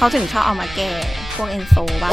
เขาถึงชอบเอามาแก้พวกเอนโซปะ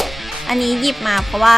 อันนี้หยิบมาเพราะว่า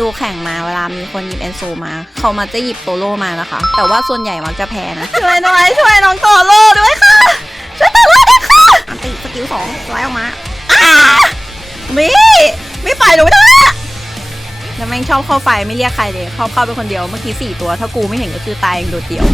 ดูแข่งมาเวลามีคนหยิบเอนโซมา เขามาจะหยิบโตโร่มานะคะ แต่ว่าส่วนใหญ่มักจะแพ้นะ ช่วยหน่อยช่วยน้องโตโร่ด้วยค่ะ ช่วยโตโร่ด้วยค่ะอันติสกิลสองไล่ออกมาอ้ามิไม่ไปหนูไม่ได้แล้วแม่งชอบเข้าไฟไม่เรียกใครเลยเข้าเข้าไปคนเดียวเมื่อกี้สี่ตัว ถ้ากูไม่เห็นก็คือตายอย่างโดดเดี่ยว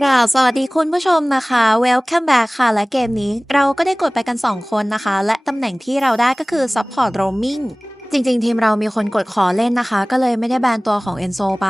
กราบสวัสดีคุณผู้ชมนะคะ Welcome back ค่ะ และเกมนี้เราก็ได้กดไปกัน 2 คนนะคะ และตำแหน่งที่เราได้ก็คือ Support Roaming จริง ๆ ทีมเรามีคนกดขอเล่นนะคะ ก็เลยไม่ได้แบนตัวของ Enzo ไป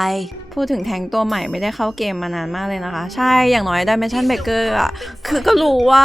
พูดถึงแทงตัวใหม่ไม่ได้เข้าเกมมานานมากเลยนะคะ ใช่อย่างน้อย Dimension Breaker อะ คือก็รู้ว่า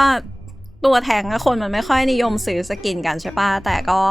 ตัวแทงคนมันไม่ค่อยนิยมซื้อสกินกันใช่ปะแต่ก็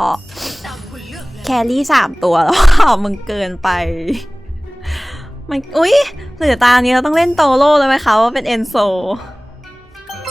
แครี่สามตัวแล้วมึงเกินไป มันอุ๊ยเหลือตานี้เราต้องเล่นโตโร่เลยไหมคะว่าเป็นเอนโซ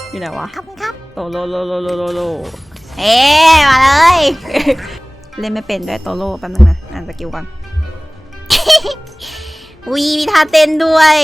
อยู่ไหนวะ ครับครับ โตโร่โลโลโลโลโลเอ๊มาเลย เล่นไม่เป็นด้วยโตโร่แป๊บนึงนะ อ่านสกิลก่อน วีมีท่าเต้นด้วย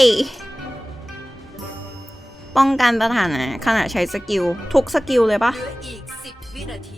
ป้องกันสถานะขณะใช้สกิล ทุกสกิลเลยปะเหลืออีก10วินาที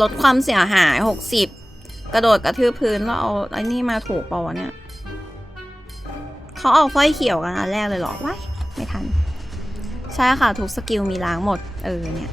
ลดความเสียหาย 60 กระโดดกระทืบพื้นแล้วเอาไอ้นี่มาถูกปล่าวะเนี่ยเขาเอาไฟเขียวกันอันแรกเลยเหรอว้ายไม่ทัน ใช่ค่ะ ทุกสกิลมีล้างหมด เออเนี่ย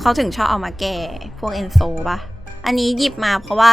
เขาถึงชอบเอามาแก้พวกเอนโซปะอันนี้หยิบมาเพราะว่า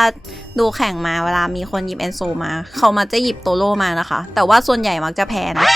ดูแข่งมาเวลามีคนหยิบเอนโซมาเขามาจะหยิบโตโร่มานะคะ แต่ว่าส่วนใหญ่มักจะแพ้นะ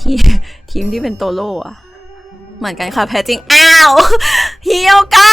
ทีทีมที่เป็นโตโร่อะเหมือนกันค่ะแพ้จริง อ้าวฮิโอกะ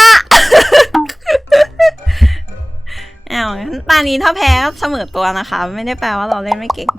อ้าวตอนนี้ถ้าแพ้ก็เสมอตัวนะคะ ไม่ได้แปลว่าเราเล่นไม่เก่ง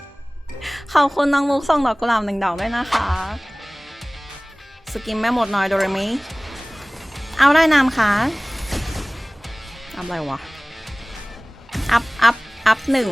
ขอบคุณน้องมุกส่งดอกกุหลาบหนึ่งดอกด้วยนะคะ สกินแม่หมดน้อยโดเรมิเอาได้นามค่ะอัพอะไรวะ อัพอัพอัพหนึ่ง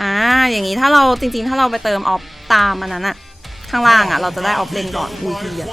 อ่า อย่างนี้ถ้าเราจริง ๆ ถ้าเราไปเติมออฟตามมันนั้นอะข้างล่างอะเราจะได้ออฟเลนก่อนอุ้ยพี่อะ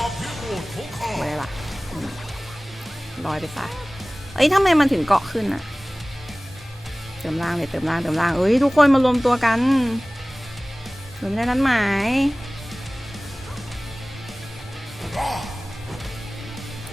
ไว้ละอืมลอยไปซะ เอ้ยทำไมมันถึงเกาะขึ้นอะเติมล่างเลยเติมล่างเติมล่างเอ้ยทุกคนมารวมตัวกันเราไม่ได้นัดหมาย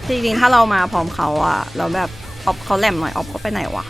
จริงๆถ้าเรามาพร้อมเขาอะเราแบบออฟเขาแหลมหน่อยออฟเขาไปไหนวะ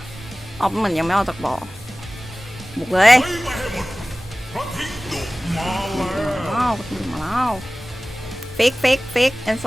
ออฟเหมือนยังไม่ออกจากบ่อบุกเลยว้าวถึงมาแล้วฟิกฟิกฟิกแอนโซ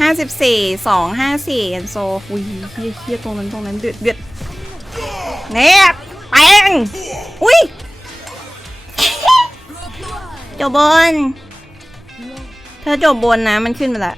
ห้าสิบสี่สองห้าสี่แอนโซอุ้ยเฮียเฮียตรงนั้นตรงนั้นเดือดเดือดเน็บแปงอุ้ยจบบน เธอจบบนนะมันขึ้นไปละ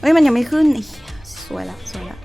เฮ้ยมันยังไม่ขึ้นไอ้เหี้ยสวยละสวยละ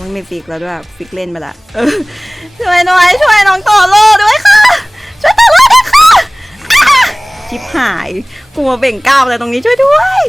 มันมีฟิกแล้วด้วยฟิกเล่นไปละช่วยหน่อยช่วยน้องโตโร่ด้วยค่ะ ช่วยโตโร่ด้วยค่ะอะ ชิบหายกลัวเบ่งก้าวอะไรตรงนี้ช่วยด้วย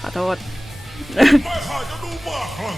ขอโทษแม่ข้าจะดูบ้าคลั่ง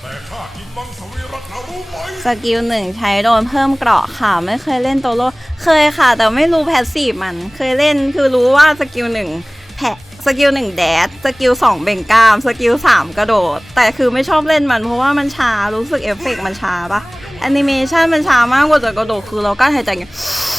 แต่ข้ากินมังสวิรัตนะรู้ไหมสกิลหนึ่งใช้โดนเพิ่มเกราะค่ะ ไม่เคยเล่นโตโร่เคยค่ะ แต่ไม่รู้แพสซีฟมัน เคยเล่นคือรู้ว่าสกิลหนึ่งแพะสกิลหนึ่งแดดสกิลสองเบ่งกล้าม สกิลสามกระโดด แต่คือไม่ชอบเล่นมันเพราะว่ามันช้า รู้สึกเอฟเฟกต์มันช้าปะแอนิเมชันมันช้ามากกว่าจะกระโดดคือเราก็หายใจไงแ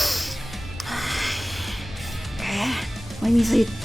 ไม่มีสิทธิ์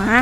มา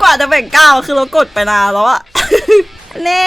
กว่าจะแบ่งก้าวคือเรากดไปนานแล้วอะเน่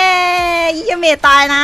ยี่เมตายนะ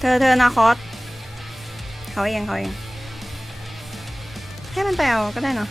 เธอเธอนาคอสเขาเองเขาเอง ให้มันไปเอาก็ได้เนาะ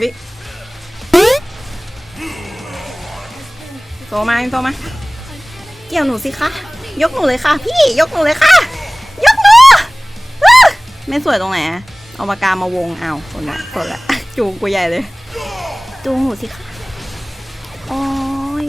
วิ โตมาโตมา เกี่ยวหนูสิคะ ยกหนูเลยค่ะ พี่ ยกหนูเลยค่ะ ยกหนูไม่สวยตรงไหนเอาปากกามาวงเอาคนละคนละจูงกูใหญ่เลย จูงหนูสิคะโอ้ย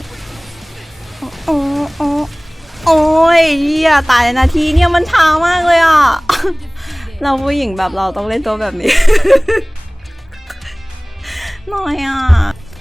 โอ้โอ้โอ้ยเหี้ยตายนนาทีเนี่ยมันช้ามากเลยอะ เราผู้หญิงแบบเราต้องเล่นตัวแบบนี้หน่อยอะ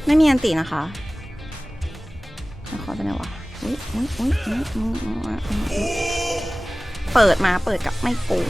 ไม่มีอันตินะคะ ขอจะไหนวะอุ้ยอุ้ยอุ้ยเปิดมาเปิดกับไม่โกง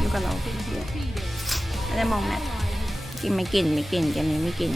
อยู่กับเราไม่ได้มองแมทกินไม่กินไม่กินเกมนี้ไม่กิน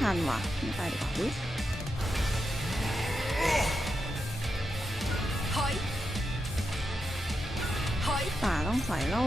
ทันว่ะไม่ไปดีกว่าอุ๊ยถอยถอยป่าต้องใส่เล่า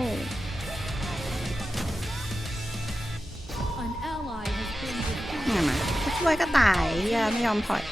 An ally has been defeated. ไงมาก็ช่วยก็ตายเหี้ยไม่ยอมถอย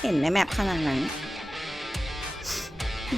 เห็นในแมปขนาดนั้น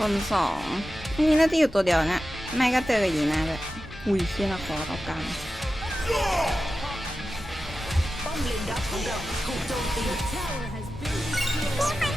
บนสองนี่น่าจะอยู่ตัวเดียวเนี่ยไม่ก็เจอกับยีน่าเลยอุ้ยเชี่ยนะคอเอากลาง ป้อมเลนดักของเราถูกโจมตี Tower has been destroyed.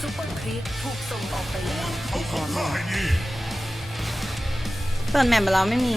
ซุปเปอร์ครีปถูกส่งออกไปแล้วเขาของข้าให้ดีเปิดแมปไปแล้วไม่มี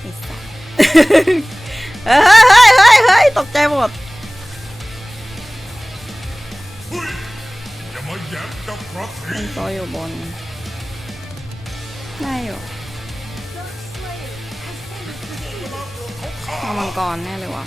ไอ้สัสเฮ้ยเฮ้ยเฮ้ยเฮ้ยตกใจหมดเฮ้ยอย่ามาแย้มกับพระสิมังนห์ตัวอยู่บน ได้อยู่มามังกรแน่เลยวะ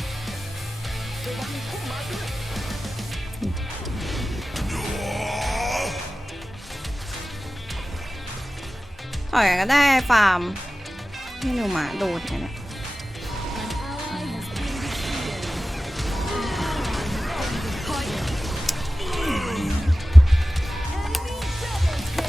ถอยก็ได้ฟาร์ม ไม่รู้หมาโดดเนี่ย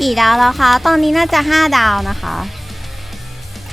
กี่ดาวแล้วคะ ตอนนี้น่าจะ 5 ดาวนะคะ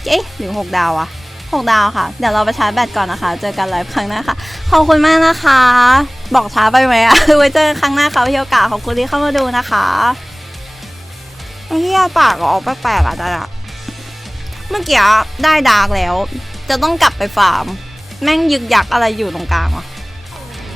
เอ๊ะหรือ 6 ดาวอะ6ดาวค่ะ เดี๋ยวเราไปชาร์จแบตก่อนนะคะ เจอกันไลฟ์ครั้งหน้าค่ะ ขอบคุณมากนะคะ บอกช้าไปไหมอะไว้เจอกันครั้งหน้าค่ะพี่โอกาสขอบคุณที่เข้ามาดูนะคะไอ้เหี้ยปากออกแปลกๆอะจ้ะเมื่อกี้ได้ดาร์กแล้ว จะต้องกลับไปฟาร์ม แม่งยึกยักอะไรอยู่ตรงกลางวะ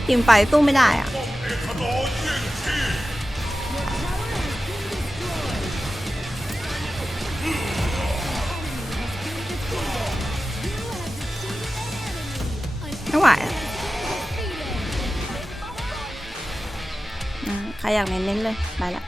ทีมไฟสู้ไม่ได้อะ ไม่ไหวอะอะใครอยากเน้นๆเลยไปละ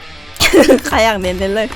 ใครอยากเน้นๆเลย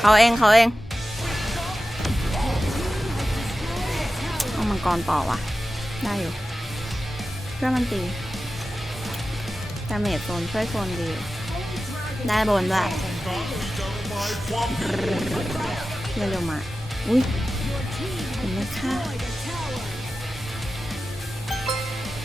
เขาเองเขาเองเอามังกรต่อว่ะได้อยู่เพื่อมันตีดาเมจโซนช่วยโซนดี ได้บนด้วยต้องการที่จะระบายความโกรธเร็วๆมา อุ้ยเห็นไหมคะ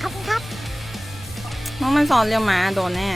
อบคุณครับน้องมันสอนเร็วมาโดนแน่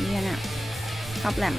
เนี่ยเนี่ยชอบแหลม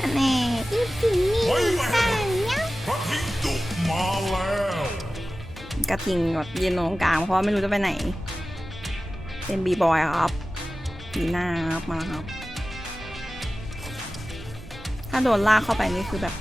อันแน่อีจิมมี่ไว้ไว้ให้หมดพระทิ้งจุมาแล้วกระทิงแบบยืนตรงกลางเพราะว่าไม่รู้จะไปไหน เป็นบีบอยครับบีหน้าครับมาครับ ถ้าโดนลากเข้าไปนี่คือแบบ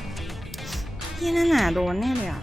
เฮียนั่นหนาโดนแน่เลยอะ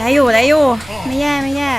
ได้อยู่ได้อยู่ ไม่แย่ไม่แย่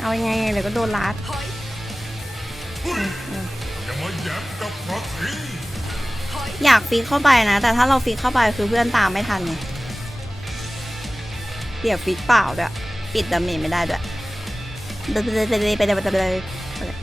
เอายังไงเดี๋ยวก็โดนลัดอยามาแย้มกับพระสิงห์ถอยากฟีดเข้าไปนะ แต่ถ้าเราฟีดเข้าไปคือเพื่อนตามไม่ทันไงเดี๋ยวฟีดเปล่าด้วยปิดดาเมจไม่ได้ด้วยไปเลยไปเลยไปเลยไปเลยไปเลยไปเลย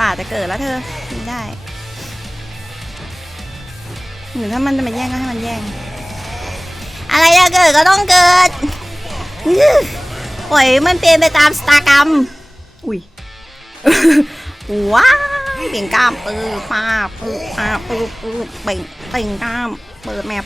ป่าจะเกิดแล้วเธอไม่ได้หรือถ้ามันจะมาแย่งก็ให้มันแย่ง อะไรจะเกิดก็ต้องเกิด ปล่อยมันเปลี่ยนไปตามสตากรรม อุ้ย ว้าเปล่งกล้ามปื้อป้าปื้อป้าปื้อปื้อเป่งเป่งกล้าม เปิดแมป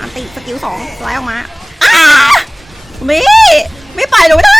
อันติสกิลสองสไลด์ออกมาอ้าไม่ไม่ไปหรอกนะ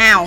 อ้าว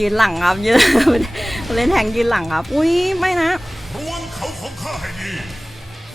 ยืนหลังครับยืนเล่นแทงยืนหลังครับ อุ้ยไม่นะรวงเขาของข้าให้ดี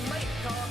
ไม่พร้อม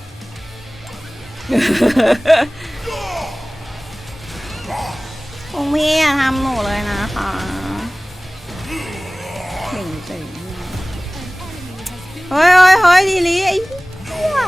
คงพี่อย่าทำหนูเลยนะคะเบ่งเจ๋งเฮ้ยเฮ้ยเฮ้ยดีลีไอ้เหี้ย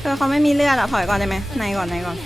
เธอเขาไม่มีเลือดอะถอยก่อนได้ไหมในก่อนในก่อน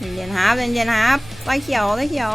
เย็นๆครับเย็นๆครับไฟไฟเขียวไฟเขียว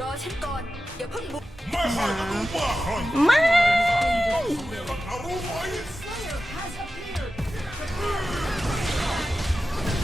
รอฉันก่อนอย่าเพิ่งบุกแม่ข้าจะดูบ้าคลั่งไม่เอารู้ไหม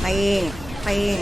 ไปเองไปเอง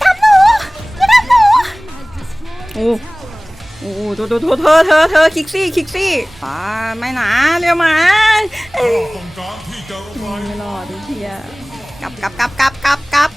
ตามหนูอย่าตามหนูโอ้โอ้เธอเธอเธอเธอเธอคิกซี่คิกซี่อ่าไม่หนาเร็วมาเอ้ยข้าต้องการที่จะระบายไม่รอดดิเฮีย กลับกลับกลับกลับกลับกลับ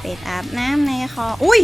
เป็ดอาบน้ำในคอ อุ้ย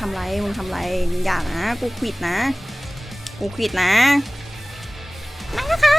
ทำไรมึงทำไรอย่านะ กูขวิดนะ กูขวิดนะไม่นะคะ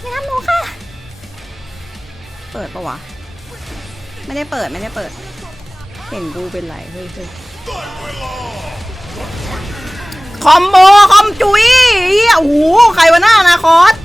อย่าทำหนูค่ะ เปิดปะวะ ไม่ได้เปิดไม่ได้เปิด เห็นกูเป็นไรเฮ้ยคอมโบคอมจุยเหี้ยโอ้โห ใครวะหน้านาคตช่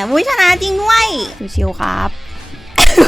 แต่วุ้ยชนะจริงด้วย ชิวๆครับ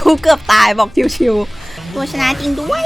กูเกือบตายบอกชิวๆตัวชนะจริงด้วย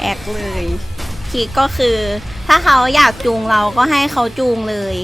แอกเลยคิดก็คือ ถ้าเขาอยากจูงเราก็ให้เขาจูงเลย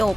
จบ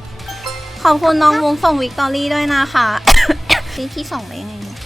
ขอบคุณน้องวงส่งวิกตอรี่ด้วยนะคะได้ที่สองได้ยังไงเนี่ย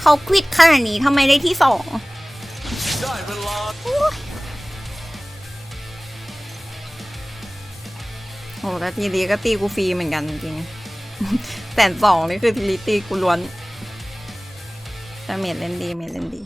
เขาควิดขนาดนี้ทำไมได้ที่สอง โอ้แต่ทีรีก็ตีกูฟรีเหมือนกันจริงแสนสองนี่คือทีรีตีกูล้วนแต่เมดเล่นดีเมดเล่นดี